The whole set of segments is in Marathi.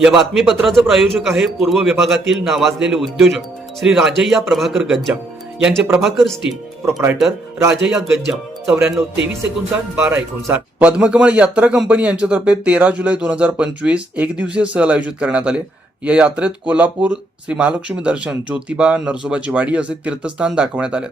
या बातमीपत्राचं प्रायोजक आहे पूर्व विभागातील नावाजलेले उद्योजक श्री राजय्या प्रभाकर गज्जाम. यांचे प्रभाकर स्टील प्रोप्रायटर राजय्या गज्जाम. चौऱ्याण्णव तेवीस एकोणसाठ बारा एकोणसाठ. पद्मकमळ यात्रा कंपनी यांच्यातर्फे तेरा जुलै दोन हजार पंचवीस एक दिवसीय सहल आयोजित करण्यात आले. या यात्रेत कोल्हापूर श्री महालक्ष्मी दर्शन ज्योतिबा नरसोबाची वाडी असे तीर्थस्थान दाखवण्यात आले.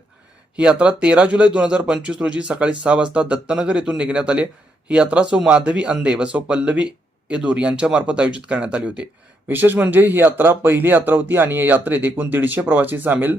ही यात्रा तेरा जुलै दोन हजार पंचवीस रोजी सकाळी सहा वाजता दत्तनगर येथून निघण्यात आली. ही यात्रा सौ माधवी अंदे व सौ पल्लवी येदूर यांच्यामार्फत आयोजित करण्यात आली होती. विशेष म्हणजे ही यात्रा पहिली यात्रा होती आणि या यात्रेत एकूण दीडशे प्रवासी सामील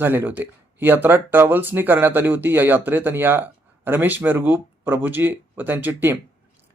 झालेले होते. ही यात्रा ट्रॅव्हल्सने करण्यात आली होती. या यात्रेत आणि या रमेश मेरगू प्रभूजी व त्यांची टीम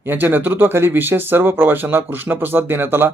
यांच्या नेतृत्वाखाली विशेष सर्व प्रवाशांना कृष्णप्रसाद देण्यात आला.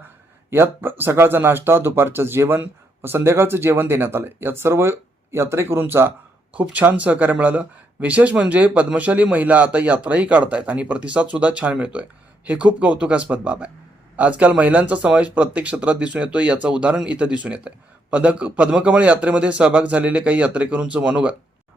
यात प्र- सकाळचा नाश्ता दुपारचं जेवण व संध्याकाळचं जेवण देण्यात आलं. यात सर्व यात्रेकरूंचा खूप छान सहकार्य मिळालं. विशेष म्हणजे पद्मशाली महिला आता यात्राही काढतायत आणि प्रतिसादसुद्धा छान मिळतोय. हे खूप कौतुकास्पद बाब आहे. आजकाल महिलांचा समावेश प्रत्येक क्षेत्रात दिसून येतो याचं उदाहरण इथं दिसून येत आहे पदक पद्मकमळ यात्रेमध्ये सहभाग झालेले काही यात्रेकरूंचं मनोगत.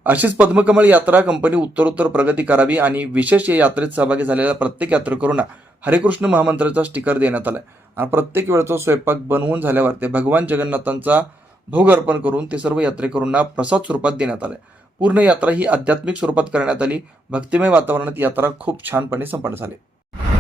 अशीच पद्मकमळ यात्रा कंपनी उत्तरोत्तर प्रगती करावी आणि विशेष या यात्रेत सहभागी झालेल्या प्रत्येक यात्रेकरूंना हरेकृष्ण महामंत्राचा स्टिकर देण्यात आलाय. आणि प्रत्येक वेळचा स्वयंपाक बनवून झाल्यावर ते भगवान जगन्नाथांचा भोग अर्पण करून ते सर्व यात्रेकरूंना प्रसाद स्वरूपात देण्यात आलाय. पूर्ण यात्रा ही आध्यात्मिक स्वरूपात करण्यात आली. भक्तिमय वातावरणात यात्रा खूप छानपणे संपन्न झाली.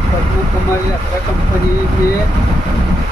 पद्मकुमार यात्रा कंपनी हे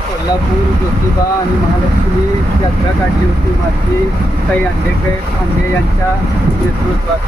कोल्हापूर ज्योतिबा आणि महालक्ष्मी यात्रा काढली होती. माझी काही अंडेकर आंबे यांच्या नेतृत्वात.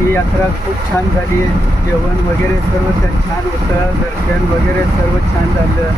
ही यात्रा खूप छान झाली. जेवण वगैरे सर्व छान होतं. दर्शन वगैरे सर्व छान झालं.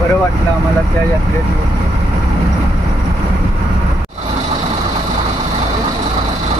बरं वाटलं आम्हाला त्या यात्रेत.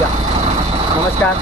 या. नमस्कार.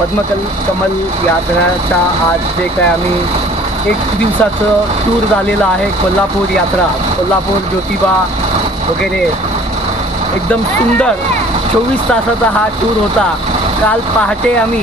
पद्मकल कमल यात्राचा आज जे काय आम्ही एक दिवसाचं टूर झालेलं आहे कोल्हापूर यात्रा. कोल्हापूर ज्योतिबा वगैरे. एकदम सुंदर. चोवीस तासाचा हा टूर होता. काल पहाटे आम्ही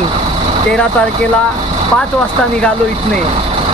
तेरा तारखेला पाच वाजता निघालो इथने.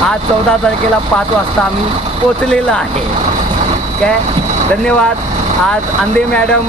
आज चौदा तारखेला पाच वाजता आम्ही पोचलेलं आहे. काय? धन्यवाद. आज अंदे मॅडम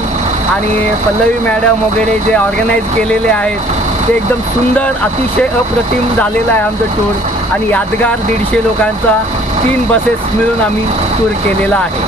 आणि पल्लवी मॅडम वगैरे जे ऑर्गनाईज केलेले आहेत ते एकदम सुंदर अतिशय अप्रतिम झालेलं आहे आमचं टूर आणि यादगार दीडशे लोकांचा तीन बसेस मिळून आम्ही टूर केलेला आहे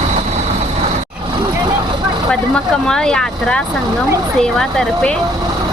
పద్మకమల యాత్ర సంఘం సేవా తరపే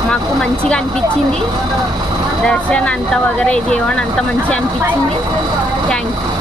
మాకు మంచిగా అనిపించింది దర్శన్ అంతా వగరే జీవన్ అంత మంచిగా అనిపించింది thank you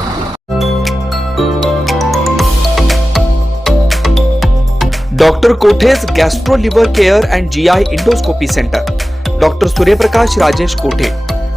doctor Kothe's gastro liver care and G I endoscopy centre doctor Suryaprakash Rajesh Kothe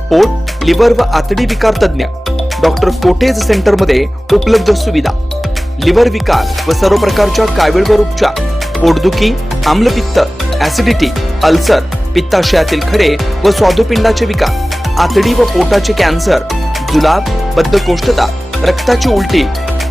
पोट लिव्हर व आतडी विकार तज्ञ डॉक्टर कोटेज सेंटरमध्ये उपलब्ध सुविधा. लिव्हर विकार व सर्व प्रकारच्या कावीळवर उपचार. पोटदुखी आम्लपित्त ऍसिडिटी अल्सर पित्ताशयातील खडे व स्वादुपिंडाचे विकार. आतडी व पोटाचे कॅन्सर जुलाब बद्धकोष्ठता रक्ताची उलटी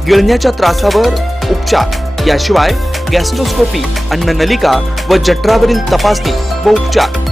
गिळण्याच्या त्रासावर उपचार. याशिवाय गॅस्ट्रोस्कोपी अन्ननलिका व जठरावरील तपासणी व उपचार.